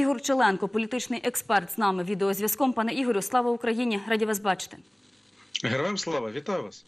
Ігор Челенко, політичний експерт, з нами відеозв'язком. Пане Ігорю, слава Україні! Раді вас бачити. Героям слава, вітаю вас.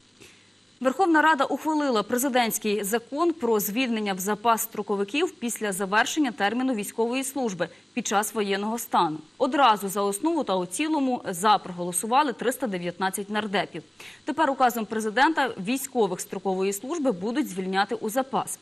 Верховна Рада ухвалила президентський закон про звільнення в запас строковиків після завершення терміну військової служби під час воєнного стану. Одразу за основу та у цілому за проголосували 319 нардепів. Тепер указом президента військових строкової служби будуть звільняти у запас.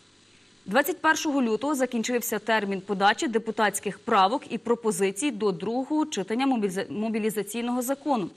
21 лютого закінчився термін подачі депутатських правок і пропозицій до другого читання мобіліза- мобілізаційного закону.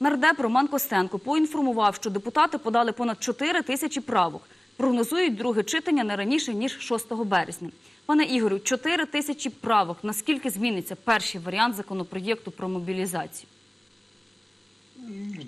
Нардеп Роман Костенко поінформував, що депутати подали понад 4 тисячі правок. Прогнозують друге читання не раніше ніж 6 березня. Пане Ігорю, 4 тисячі правок. Наскільки зміниться перший варіант законопроєкту про мобілізацію?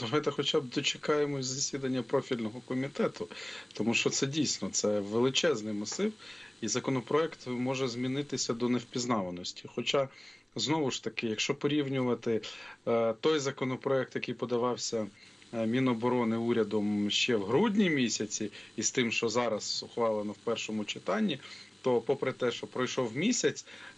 Давайте хоча б дочекаємось засідання профільного комітету, тому що це дійсно це величезний масив, і законопроект може змінитися до невпізнаваності. Хоча, знову ж таки, якщо порівнювати е, той законопроект, який подавався е, Міноборони урядом ще в грудні місяці, і з тим, що зараз ухвалено в першому читанні, то, попри те, що пройшов місяць,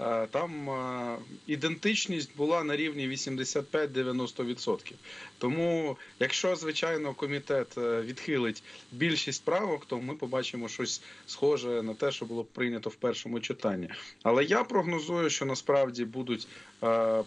е, там е, ідентичність була на рівні 85-90%. Тому, якщо звичайно комітет е, відхилить більшість правок, то ми побачимо щось схоже на те, що було прийнято в першому читанні. Але я прогнозую, що насправді будуть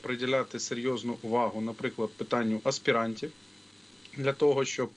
приділяти серйозну увагу, наприклад, питанню аспірантів. Для того щоб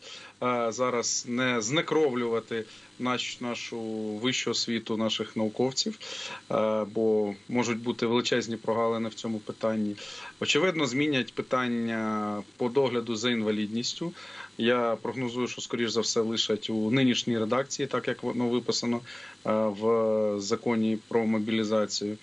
е, зараз не знекровлювати наш, нашу вищу освіту наших науковців, е, бо можуть бути величезні прогалини в цьому питанні. Очевидно, змінять питання по догляду за інвалідністю. Я прогнозую, що скоріш за все лишать у нинішній редакції, так як воно виписано е, в законі про мобілізацію.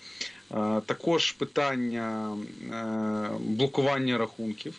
Також питання блокування рахунків.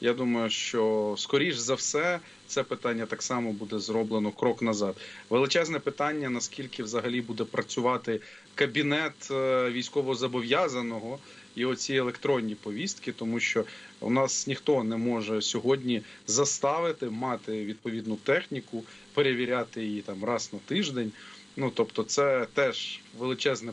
Я думаю, що скоріш за все це питання так само буде зроблено крок назад. Величезне питання: наскільки взагалі буде працювати кабінет е, військовозобов'язаного і оці електронні повістки, тому що у нас ніхто не може сьогодні заставити мати відповідну техніку, перевіряти її там раз на тиждень. Ну тобто, це теж величезне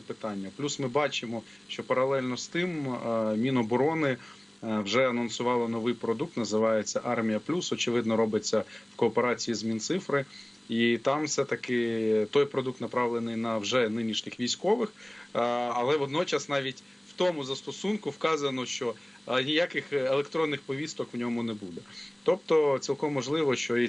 питання. Плюс ми бачимо, що паралельно з тим е, Міноборони вже анонсувало новий продукт, називається Армія Плюс. Очевидно, робиться в кооперації з Мінцифри. І там все таки той продукт направлений на вже нинішніх військових, е, але водночас навіть в тому застосунку вказано, що е, ніяких електронних повісток в ньому не буде. Тобто, цілком можливо, що і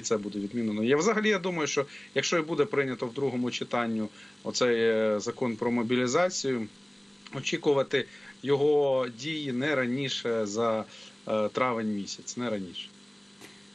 це буде відмінено. Я взагалі я думаю, що якщо і буде прийнято в другому читанню оцей е, закон про мобілізацію, очікувати його дії не раніше за е, травень місяць, не раніше.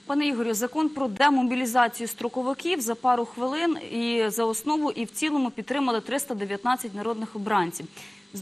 Пане Ігорю, закон про демобілізацію строковиків за пару хвилин і за основу, і в цілому підтримали 319 народних обранців.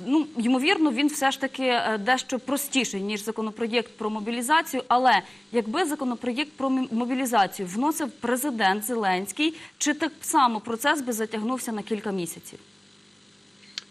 Ну, ймовірно, він все ж таки е, дещо простіший, ніж законопроєкт про мобілізацію. Але якби законопроєкт про мобілізацію вносив президент Зеленський, чи так само процес би затягнувся на кілька місяців?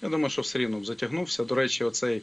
Я думаю, що все рівно б затягнувся. До речі, оцей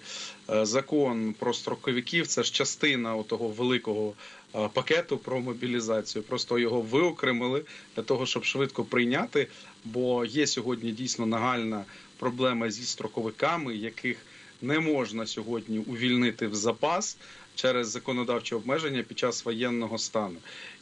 е, закон про строковиків це ж частина того великого е, пакету про мобілізацію. Просто його виокремили для того, щоб швидко прийняти. Бо є сьогодні дійсно нагальна проблема зі строковиками, яких не можна сьогодні увільнити в запас через законодавчі обмеження під час воєнного стану.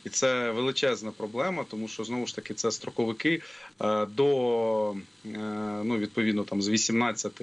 І це величезна проблема, тому що знову ж таки це строковики е, до е, ну відповідно там з 18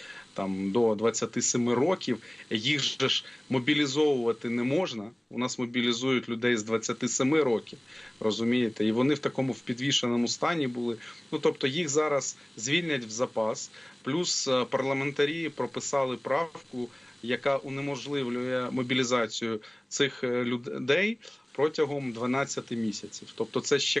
там до 27 років. Їх же ж мобілізовувати не можна. У нас мобілізують людей з 27 років, розумієте, і вони в такому в підвішеному стані були. Ну тобто їх зараз звільнять в запас. Плюс е, парламентарі прописали правку, яка унеможливлює мобілізацію цих е, людей протягом 12 місяців. Тобто це ще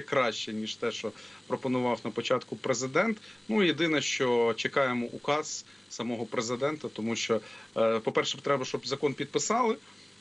краще ніж те, що пропонував на початку президент. Ну єдине, що чекаємо указ самого президента, тому що, е, по-перше, треба, щоб закон підписали.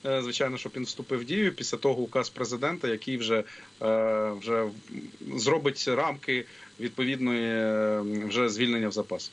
Е, Звичайно, щоб він вступив в дію після того указ президента, який вже, вже зробить рамки відповідної вже звільнення в запас.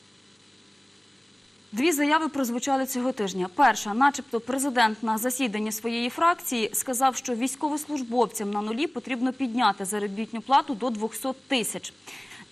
Дві заяви прозвучали цього тижня. Перша, начебто, президент на засіданні своєї фракції сказав, що військовослужбовцям на нулі потрібно підняти заробітну плату до 200 тисяч.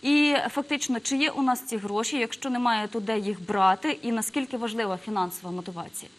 І фактично, чи є у нас ці гроші? Якщо немає, то де їх брати? І наскільки важлива фінансова мотивація?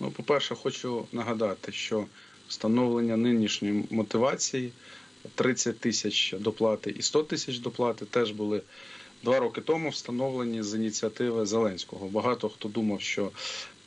Ну, по-перше, хочу нагадати, що встановлення нинішньої мотивації 30 тисяч доплати і 100 тисяч доплати теж були два роки тому встановлені з ініціативи Зеленського. Багато хто думав, що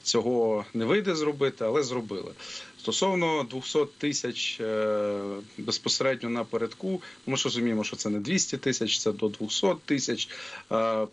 цього не вийде зробити, але зробили. Стосовно 200 тисяч е, безпосередньо напередку, ми ж розуміємо, що це не 200 тисяч, це до 200 тисяч, е,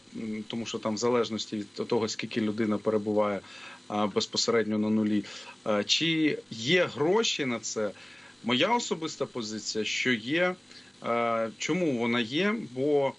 тому що там в залежності від того, скільки людина перебуває безпосередньо на нулі. Чи є гроші на це? Моя особиста позиція, що є. Чому вона є? Бо е,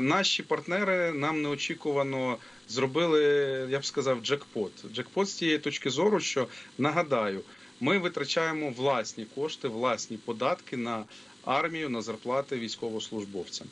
наші партнери нам неочікувано зробили, я б сказав, джекпот. Джекпот з тієї точки зору, що нагадаю, ми витрачаємо власні кошти, власні податки на армію, на зарплати військовослужбовцям.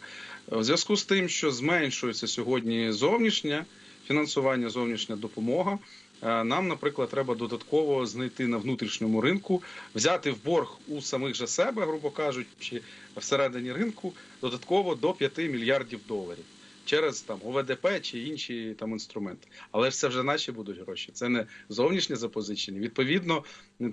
У зв'язку з тим, що зменшується сьогодні зовнішнє фінансування, зовнішня допомога. Е, Нам, наприклад, треба додатково знайти на внутрішньому ринку, взяти в борг у самих же себе, грубо кажучи, всередині ринку додатково до 5 мільярдів доларів через там ОВДП чи інші там інструменти. Але ж це вже наші будуть гроші. Це не зовнішнє запозичення. Відповідно,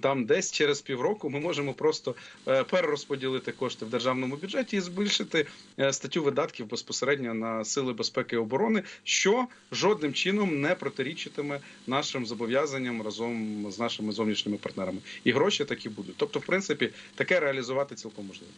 там десь через півроку ми можемо просто е, перерозподілити кошти в державному бюджеті і збільшити е, статтю видатків безпосередньо на сили безпеки і оборони, що жодним чином не протирічитиме нашим зобов'язанням разом з нашими зовнішніми партнерами. І гроші такі будуть. Тобто, в принципі, таке реалізувати цілком можливо.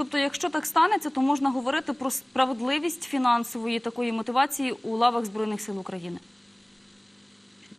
Тобто, якщо так станеться, то можна говорити про справедливість фінансової такої мотивації у лавах збройних сил України.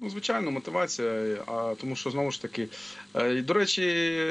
Ну, звичайно, мотивація, а тому що знову ж таки, е, і до речі,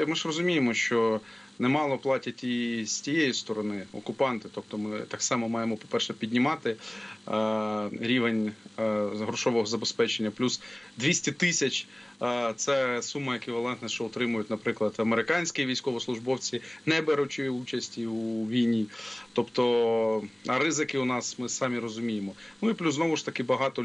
ми ж розуміємо, що немало платять і з тієї сторони окупанти. Тобто, ми так само маємо, по-перше, піднімати е, рівень е, грошового забезпечення, плюс 200 тисяч. е, Це сума еквівалентна, що отримують, наприклад, американські військовослужбовці, не беручи участі у війні. Тобто, а ризики у нас ми самі розуміємо. Ну і плюс знову ж таки багато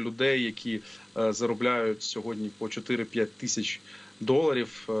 людей, які заробляють сьогодні по 4-5 тисяч доларів е,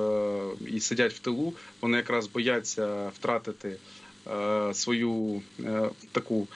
і сидять в тилу. Вони якраз бояться втратити е, свою е, таку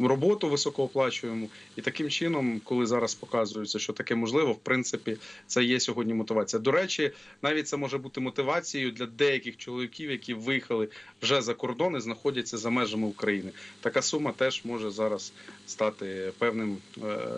роботу високооплачуємо. І таким чином, коли зараз показується, що таке можливо, в принципі, це є сьогодні мотивація. До речі, навіть це може бути мотивацією для деяких чоловіків, які виїхали вже за кордон і знаходяться за межами України. Така сума теж може зараз стати певним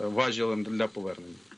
важілем для повернення.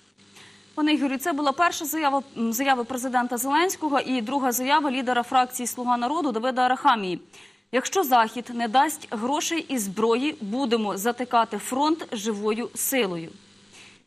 Пане Ігорю, це була перша заява заяви президента Зеленського і друга заява лідера фракції Слуга народу Давида Арахамії. Якщо Захід не дасть грошей і зброї, будемо затикати фронт живою силою.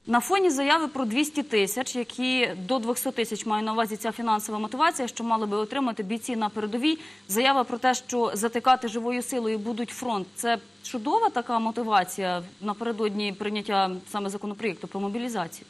На фоні заяви про 200 тисяч, які до 200 тисяч має на увазі ця фінансова мотивація, що мали би отримати бійці на передовій. Заява про те, що затикати живою силою будуть фронт. Це чудова така мотивація напередодні прийняття саме законопроєкту про мобілізацію.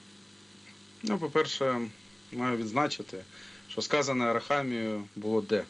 Ну, по-перше, маю відзначити, що сказане Арахамією було де?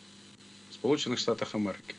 В Сполучених Штатах Америки.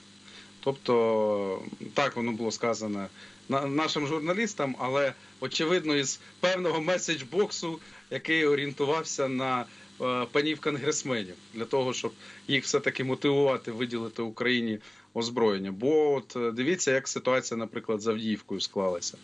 Тобто, так воно було сказано на- нашим журналістам, але очевидно, із певного меседж-боксу, який орієнтувався на е, панів конгресменів, для того, щоб їх все-таки мотивувати виділити Україні озброєння. Бо от е, дивіться, як ситуація, наприклад, з Авдіївкою склалася.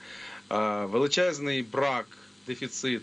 Е, Величезний брак, дефіцит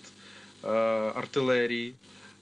артилерії,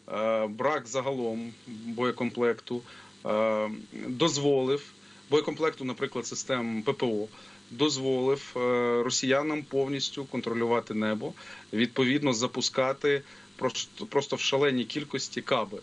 е, брак загалом боєкомплекту е, дозволив боєкомплекту, наприклад, систем ППО. Дозволив е, росіянам повністю контролювати небо, відповідно запускати просто, просто в шаленій кількості каби,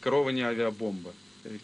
керовані авіабомби.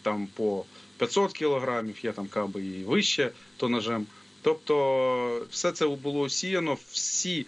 Там по 500 кілограмів, є там каби і вище тонажем. Тобто, все це було осіяно, всі е,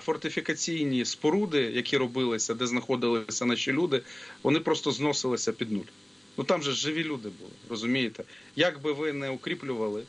фортифікаційні споруди, які робилися, де знаходилися наші люди, вони просто зносилися під нуль. Ну там же живі люди були, розумієте? Як би ви не укріплювали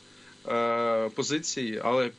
е, позиції, але е,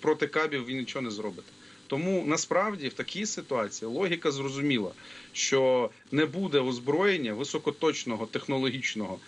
проти кабів ви нічого не зробите. Тому насправді в такій ситуації логіка зрозуміла, що не буде озброєння високоточного, технологічного.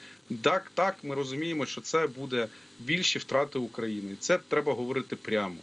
Так, так, ми розуміємо, що це буде більші втрати України. Це треба говорити прямо.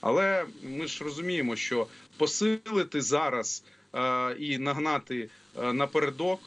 Але ми ж розуміємо, що посилити зараз е, і нагнати е, напередок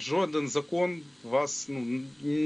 жоден закон вас ну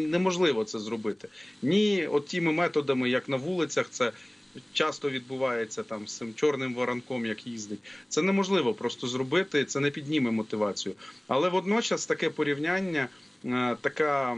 неможливо це зробити. Ні, от тими методами, як на вулицях, це часто відбувається там з цим чорним воронком, як їздить. Це неможливо просто зробити. Це не підніме мотивацію. Але водночас таке порівняння, е, така.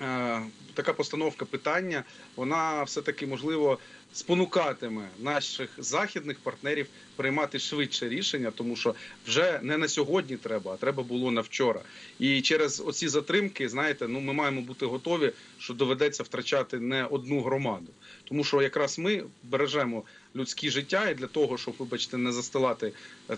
е, Така постановка питання, вона все таки можливо спонукатиме наших західних партнерів приймати швидше рішення, тому що вже не на сьогодні треба, а треба було на вчора. І через оці затримки, знаєте, ну ми маємо бути готові, що доведеться втрачати не одну громаду, тому що якраз ми бережемо людські життя, і для того, щоб, вибачте, не застилати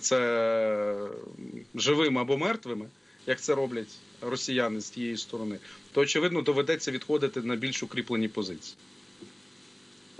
це живими або мертвими, як це роблять росіяни з тієї сторони, то очевидно доведеться відходити на більш укріплені позиції.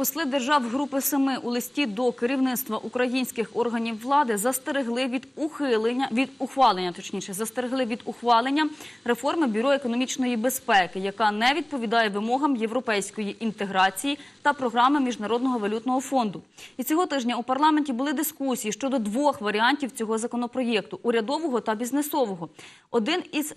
Посли держав Групи Семи у листі до керівництва українських органів влади застерегли від ухилення від ухвалення, точніше, застерегли від ухвалення реформи бюро економічної безпеки, яка не відповідає вимогам європейської інтеграції та програми міжнародного валютного фонду. І цього тижня у парламенті були дискусії щодо двох варіантів цього законопроєкту урядового та бізнесового. Один із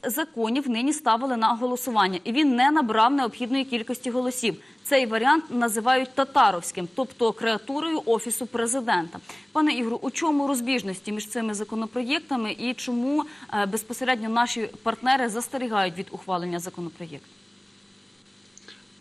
законів нині ставили на голосування, і він не набрав необхідної кількості голосів. Цей варіант називають татаровським, тобто креатурою офісу президента. Пане Ігору, у чому розбіжності між цими законопроєктами і чому е, безпосередньо наші партнери застерігають від ухвалення законопроєкту?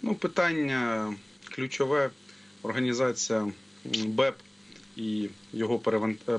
Ну, питання ключове організація БЕП і його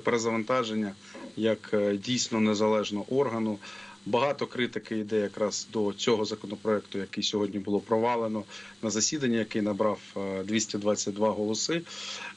перезавантаження як е, дійсно незалежного органу. Багато критики йде якраз до цього законопроекту, який сьогодні було провалено на засіданні, який набрав е, 222 голоси.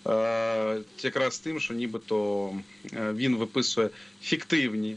Е, Якраз тим, що нібито е, він виписує фіктивні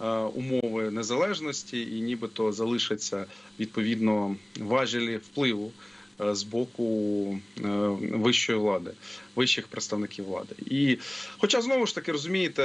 е, умови незалежності, і нібито залишаться відповідно важелі впливу е, з боку е, вищої влади, вищих представників влади. І, хоча знову ж таки розумієте,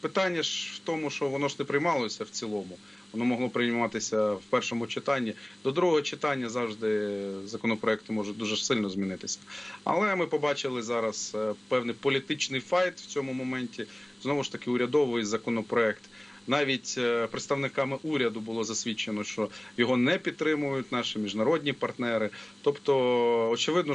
питання ж в тому, що воно ж не приймалося в цілому. Воно могло прийматися в першому читанні. До другого читання завжди законопроекти можуть дуже сильно змінитися. Але ми побачили зараз е, певний політичний файт в цьому моменті. Знову ж таки, урядовий законопроект. Навіть е, представниками уряду було засвідчено, що його не підтримують наші міжнародні партнери. Тобто, очевидно,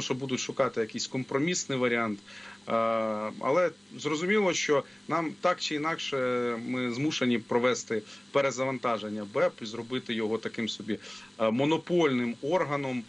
що будуть шукати якийсь компромісний варіант. Е, Але зрозуміло, що нам так чи інакше ми змушені провести перезавантаження БЕП і зробити його таким собі е, монопольним органом,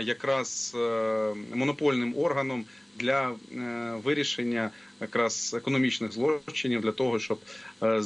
якраз е, монопольним органом для е, вирішення якраз економічних злочинів для того, щоб е,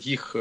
їх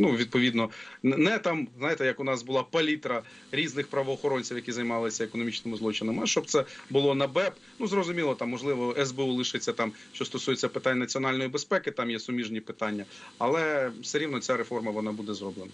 ну відповідно не там, знаєте, як у нас була палітра різних правоохоронців, які займалися економічними злочинами, а щоб це було на БЕП. Ну зрозуміло, там можливо СБУ лишиться там, що стосується питань національної безпеки, там є суміжні питання, але все рівно ця реформа вона буде зроблена.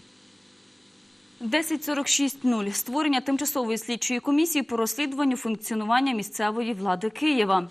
1046.0. Створення тимчасової слідчої комісії по розслідуванню функціонування місцевої влади Києва.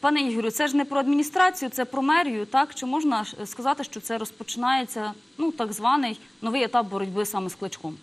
Пане Ігорю, це ж не про адміністрацію, це про мерію, так? Чи можна сказати, що це розпочинається ну, так званий новий етап боротьби саме з кличком?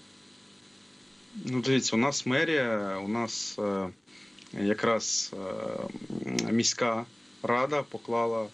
Ну, дивіться, у нас мерія, у нас е, якраз е, міська рада поклала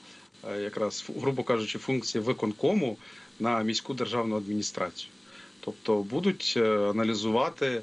е, якраз, грубо кажучи, функції виконкому на міську державну адміністрацію. Тобто будуть е, аналізувати,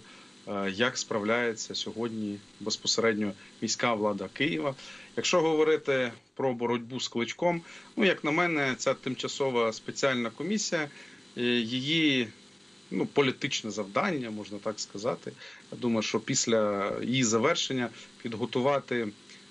е, як справляється сьогодні безпосередньо міська влада Києва. Якщо говорити про боротьбу з кличком, ну як на мене, ця тимчасова спеціальна комісія, е, її ну, політичне завдання, можна так сказати. Я думаю, що після її завершення підготувати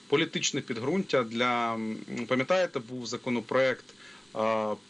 політичне підґрунтя для пам'ятаєте, був законопроект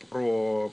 про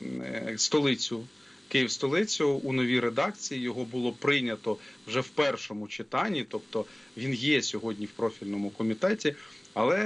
столицю. Київ столицю у новій редакції його було прийнято вже в першому читанні, тобто він є сьогодні в профільному комітеті, але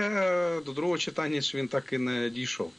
до другого читання ж він так і не дійшов.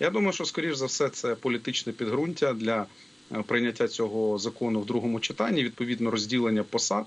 Я думаю, що скоріш за все це політичне підґрунтя для е, прийняття цього закону в другому читанні, відповідно розділення посад.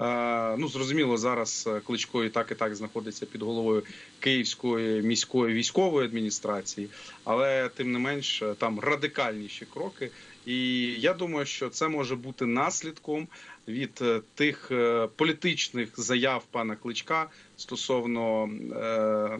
Е, Ну, зрозуміло, зараз е, Кличко і так і так знаходиться під головою Київської міської військової адміністрації, але тим не менш е, там радикальніші кроки. І я думаю, що це може бути наслідком від тих політичних заяв пана Кличка стосовно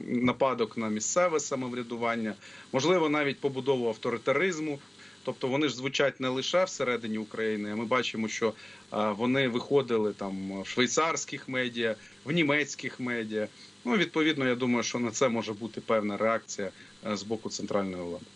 нападок на місцеве самоврядування, можливо, навіть побудову авторитаризму Тобто вони ж звучать не лише всередині України. а Ми бачимо, що вони виходили там в швейцарських медіа, в німецьких медіа. Ну відповідно, я думаю, що на це може бути певна реакція е, з боку центральної влади.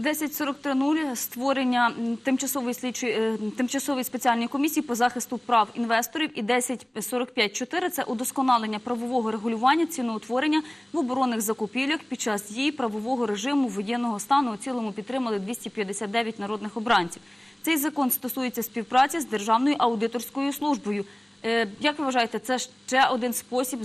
10.43.0 створення тимчасової слідчої е, тимчасової спеціальної комісії по захисту прав інвесторів і 10.45.4 – це удосконалення правового регулювання ціноутворення в оборонних закупівлях під час дії правового режиму воєнного стану. У цілому підтримали 259 народних обранців. Цей закон стосується співпраці з Державною аудиторською службою. Е, Як ви вважаєте, це ще один спосіб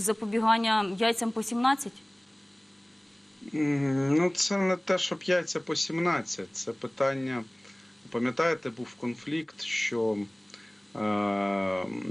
запобігання яйцям по 17? Ну, це не те, щоб яйця по 17. Це питання. Пам'ятаєте, був конфлікт, що е,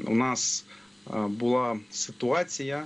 у нас е, була ситуація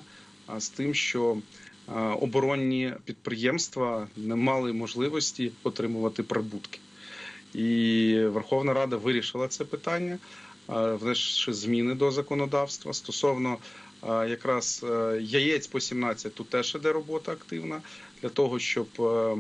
з тим, що е, оборонні підприємства не мали можливості отримувати прибутки. І Верховна Рада вирішила це питання, внесши зміни до законодавства стосовно е, якраз яєць по 17, тут теж іде робота активна для того, щоб е,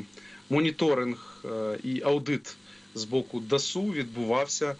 моніторинг е, і аудит з боку ДАСУ відбувався е,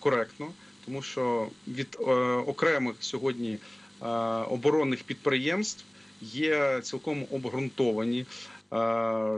коректно, тому що від окремих сьогодні оборонних підприємств є цілком обґрунтовані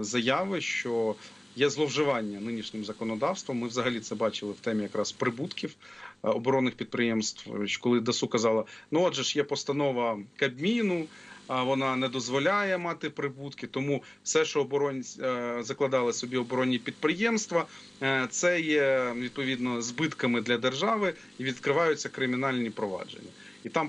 заяви, що є зловживання нинішнім законодавством. Ми взагалі це бачили в темі якраз прибутків оборонних підприємств. Коли ДАСУ казала, ну отже ж є постанова Кабміну. Вона не дозволяє мати прибутки, тому все, що оборонь е, закладали собі оборонні підприємства, е, це є відповідно збитками для держави і відкриваються кримінальні провадження. І там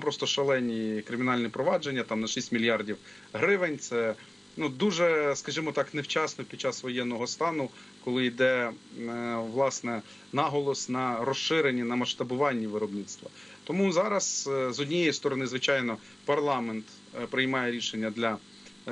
просто шалені кримінальні провадження, там на 6 мільярдів гривень. Це ну дуже, скажімо так, невчасно під час воєнного стану, коли йде е, власне наголос на розширенні, на масштабуванні виробництва. Тому зараз е, з однієї сторони, звичайно, парламент е, приймає рішення для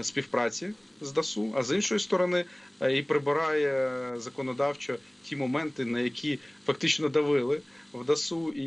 співпраці з ДАСУ, а з іншої сторони і прибирає законодавчо ті моменти, на які фактично давили в ДАСУ і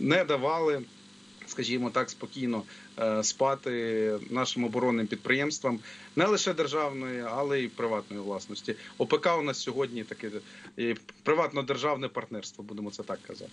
не давали. Скажімо так, спокійно е, спати нашим оборонним підприємствам не лише державної, але й приватної власності. ОПК у нас сьогодні таке приватно-державне партнерство, будемо це так казати.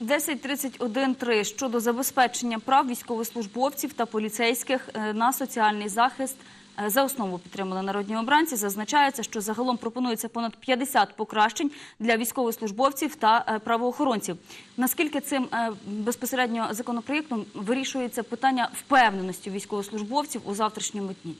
10.31.3 щодо забезпечення прав військовослужбовців та поліцейських е, на соціальний захист. Е, За основу підтримали народні обранці. Зазначається, що загалом пропонується понад 50 покращень для військовослужбовців та е, правоохоронців. Наскільки цим е, безпосередньо законопроєктом вирішується питання впевненості військовослужбовців у завтрашньому дні?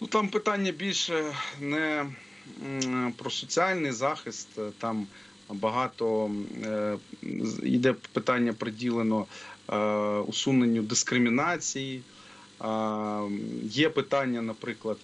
Ну там питання більше не про соціальний захист. Там багато йде питання приділено усуненню дискримінації. Є питання, наприклад,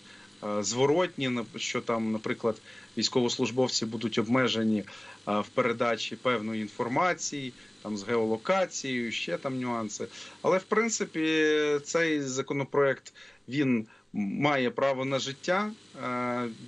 зворотні, що там, наприклад, військовослужбовці будуть обмежені в передачі певної інформації, там з геолокацією, ще там нюанси. Але в принципі цей законопроект він має право на життя.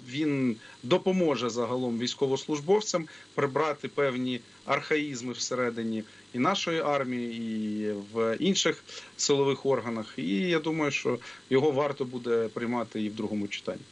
Він допоможе загалом військовослужбовцям прибрати певні архаїзми всередині і нашої армії, і в інших силових органах. І я думаю, що його варто буде приймати і в другому читанні.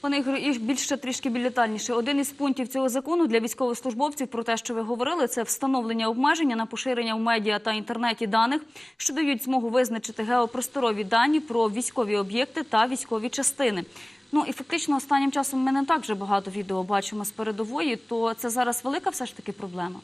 Пане Ігорю, і більше трішки більш детальніше. Один із пунктів цього закону для військовослужбовців про те, що ви говорили, це встановлення обмеження на поширення в медіа та інтернеті даних, що дають змогу визначити геопросторові дані про військові об'єкти та військові частини. Ну і фактично останнім часом ми не так вже багато відео бачимо з передової. То це зараз велика все ж таки проблема.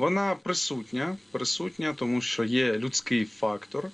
Вона присутня, присутня, тому що є людський фактор.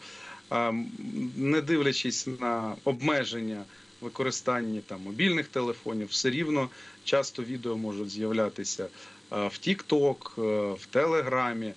Не дивлячись на обмеження використання там мобільних телефонів, все рівно часто відео можуть з'являтися в TikTok, е, в Телеграмі.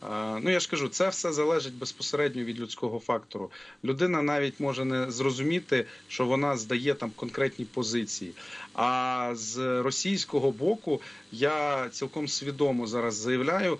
А, Ну я ж кажу, це все залежить безпосередньо від людського фактору. Людина навіть може не зрозуміти, що вона здає там конкретні позиції. А з російського боку я цілком свідомо зараз заявляю,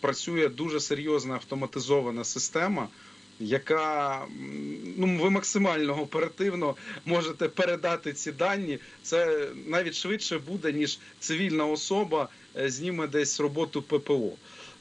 працює дуже серйозна автоматизована система. Яка ну ви максимально оперативно можете передати ці дані, це навіть швидше буде ніж цивільна особа е, зніме десь роботу ППО.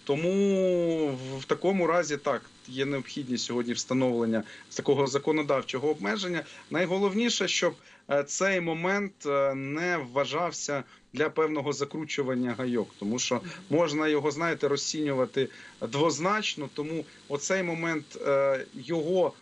Тому в- такому разі так є необхідність сьогодні встановлення такого законодавчого обмеження. Найголовніше, щоб е, цей момент е, не вважався для певного закручування гайок, тому що можна його, знаєте, розцінювати двозначно. Тому оцей момент е, його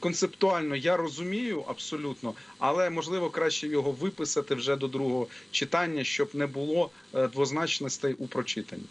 концептуально я розумію абсолютно, але можливо краще його виписати вже до другого читання, щоб не було двозначностей у прочитанні.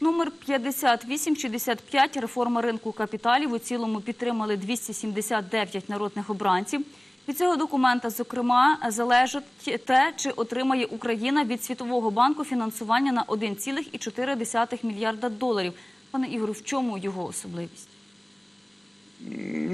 Номер 5865 реформа ринку капіталів у цілому підтримали 279 народних обранців. Від цього документа, зокрема, залежить те, чи отримає Україна від Світового банку фінансування на 1,4 мільярда доларів. Пане Ігорю, в чому його особливість?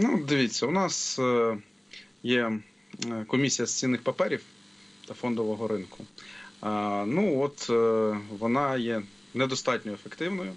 Ну, дивіться, у нас е, є е, комісія з цінних паперів та фондового ринку. Ну, от е, вона є недостатньо ефективною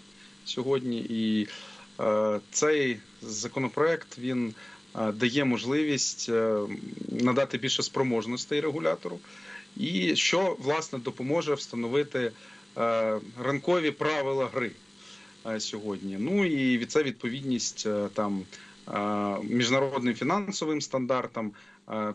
сьогодні, і е, цей законопроект він е, дає можливість е, надати більше спроможностей регулятору, і що власне допоможе встановити ранкові правила гри сьогодні. Ну і від це відповідність там міжнародним фінансовим стандартам,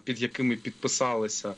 під якими підписалися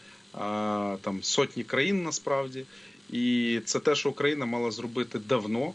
там сотні країн насправді. І це те, що Україна мала зробити давно.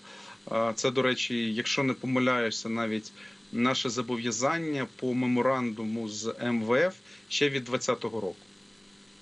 Це, до речі, якщо не помиляюся, навіть наше зобов'язання по меморандуму з МВФ ще від 2020 року.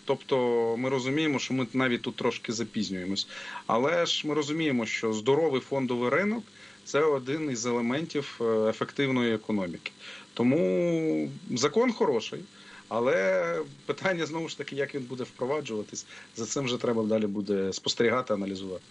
Тобто ми розуміємо, що ми навіть тут трошки запізнюємось. Але ж ми розуміємо, що здоровий фондовий ринок це один із елементів е, ефективної економіки. Тому закон хороший, але питання знову ж таки, як він буде впроваджуватись, за цим вже треба далі буде спостерігати, аналізувати.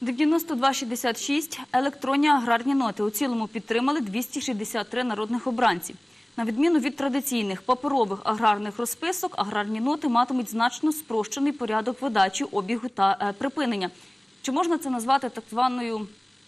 9266 електронні аграрні ноти у цілому підтримали 263 народних обранців. На відміну від традиційних паперових аграрних розписок, аграрні ноти матимуть значно спрощений порядок видачі, обігу та е, припинення. Чи можна це назвати так званою,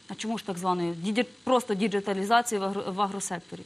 а чому ж так званою, діді- просто діджиталізацією в агро- в агросекторі?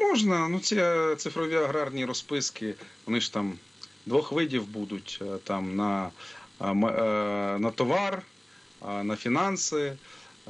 Можна, ну ці е, цифрові аграрні розписки, вони ж там двох видів будуть е, там на, е, на товар, на фінанси,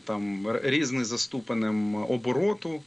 там різний за ступенем обороту,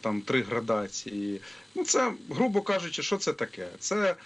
там три градації. Ну, це, грубо кажучи, що це таке? Це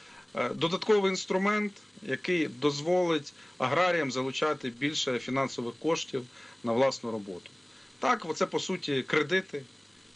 додатковий інструмент, який дозволить аграріям залучати більше фінансових коштів на власну роботу. Так, це по суті кредити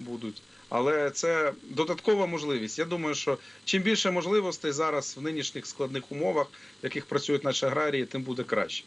будуть. Але це додаткова можливість. Я думаю, що чим більше можливостей зараз в нинішніх складних умовах, в яких працюють наші аграрії, тим буде краще.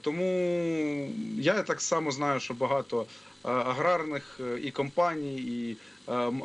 Тому я так само знаю, що багато аграрних е, і компаній, і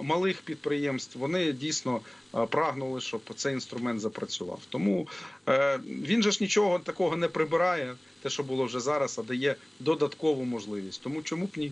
малих підприємств вони дійсно прагнули, щоб цей інструмент запрацював. Тому е, він же ж нічого такого не прибирає, те, що було вже зараз, а дає додаткову можливість. Тому чому б ні?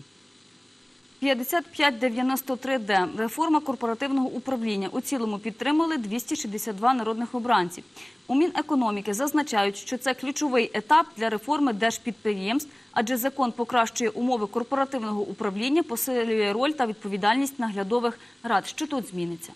5593Д. Реформа корпоративного управління. У цілому підтримали 262 народних обранців. У Мінекономіки зазначають, що це ключовий етап для реформи держпідприємств, адже закон покращує умови корпоративного управління, посилює роль та відповідальність наглядових рад. Що тут зміниться?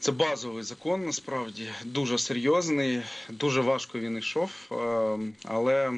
Це базовий закон, насправді дуже серйозний, дуже важко він йшов. е, Але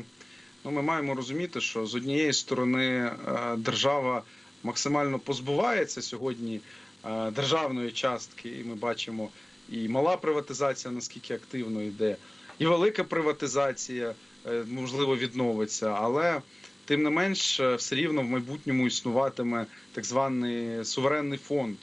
ну, ми маємо розуміти, що з однієї сторони е, держава максимально позбувається сьогодні е, державної частки, і ми бачимо і мала приватизація, наскільки активно йде, і велика приватизація, е, можливо, відновиться. Але тим не менш, все рівно в майбутньому існуватиме так званий суверенний фонд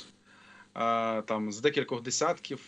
там з декількох десятків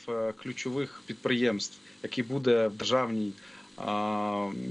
ключових підприємств, які буде в державній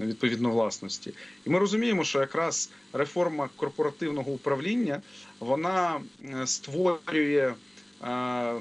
відповідно власності. І ми розуміємо, що якраз реформа корпоративного управління вона е, створює е,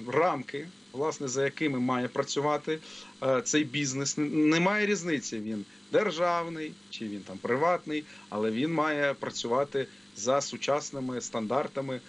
рамки, власне, за якими має працювати е, цей бізнес. Немає різниці, він державний чи він там приватний, але він має працювати за сучасними стандартами,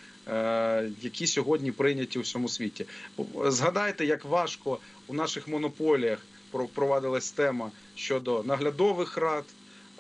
які сьогодні прийняті у всьому світі. Згадайте, як важко у наших монополіях про- провадилась тема щодо наглядових рад.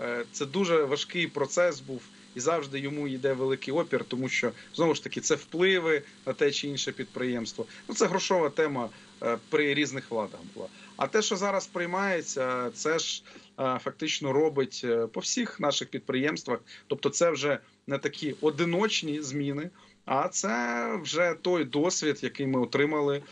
Е, Це дуже важкий процес був. І завжди йому йде великий опір, тому що знову ж таки це впливи на те чи інше підприємство. Ну це грошова тема е, при різних владах була. А те, що зараз приймається, це ж е, фактично робить по всіх наших підприємствах. Тобто, це вже не такі одиночні зміни, а це вже той досвід, який ми отримали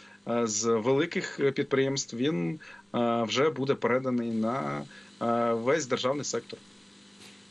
з великих підприємств. Він е, вже буде переданий на е, весь державний сектор.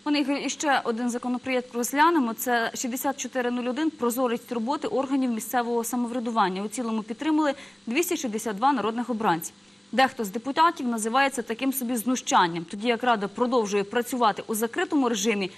Пане Ігор, і ще один законопроєкт розглянемо. Це 6401 прозорість роботи органів місцевого самоврядування. У цілому підтримали 262 народних обранців. Дехто з депутатів називає це таким собі знущанням, тоді як рада продовжує працювати у закритому режимі,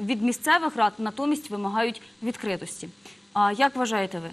від місцевих рад натомість вимагають відкритості. А як вважаєте ви?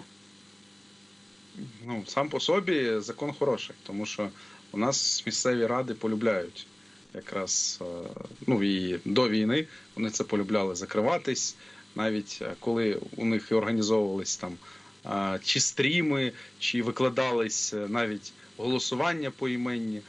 Ну, сам по собі закон хороший, тому що у нас місцеві ради полюбляють якраз е, ну і до війни вони це полюбляли закриватись, навіть е, коли у них і організовувались там е, чи стріми, чи викладались навіть голосування поіменні.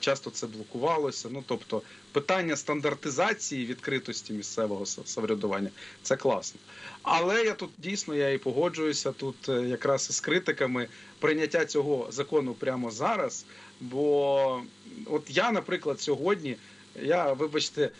Часто це блокувалося. Ну тобто, питання стандартизації відкритості місцевого самоврядування це класно. Але я тут дійсно я і погоджуюся тут е, якраз із критиками прийняття цього закону прямо зараз. Бо от я, наприклад, сьогодні. Я, вибачте,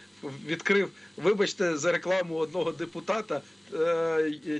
відкрив, вибачте, за рекламу одного депутата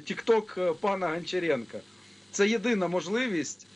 Тікток пана Гончаренка. Це єдина можливість е,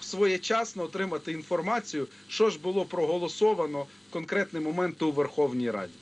своєчасно отримати інформацію, що ж було проголосовано в конкретний момент у Верховній Раді.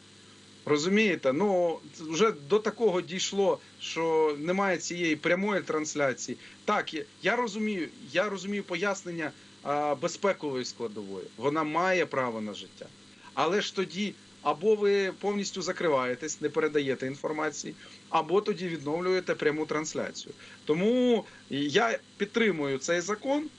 Розумієте, ну вже до такого дійшло, що немає цієї прямої трансляції. Так, я- я розумію, я розумію пояснення а, безпекової складової. Вона має право на життя. Але ж тоді або ви повністю закриваєтесь, не передаєте інформації, або тоді відновлюєте пряму трансляцію. Тому я підтримую цей закон.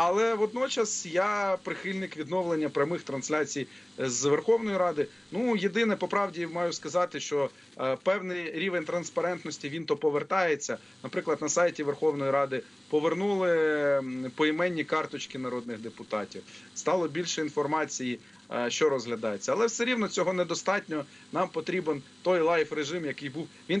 Але водночас я прихильник відновлення прямих трансляцій з Верховної Ради. Ну єдине по правді маю сказати, що е, певний рівень транспарентності він то повертається. Наприклад, на сайті Верховної Ради повернули поіменні карточки народних депутатів. Стало більше інформації, е, що розглядається, але все рівно цього недостатньо. Нам потрібен той лайф режим, який був. Він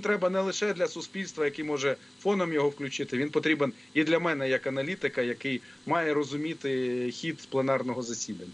треба не лише для суспільства, який може фоном його включити. Він потрібен і для мене, як аналітика, який має розуміти хід пленарного засідання.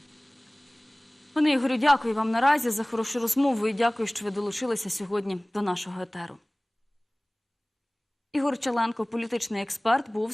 Пане Ігорю, дякую вам наразі за хорошу розмову і дякую, що ви долучилися сьогодні до нашого етеру. Ігор Челенко, політичний експерт, був